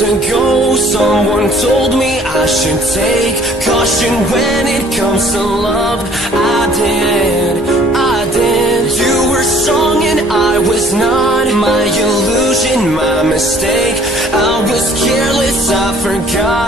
Someone told me I should take caution when it comes to love. I did, I did. You were strong and I was not. My illusion, my mistake. I was careless, I forgot.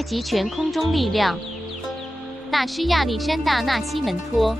太极拳空中力量》，大师亚历山大纳西门托。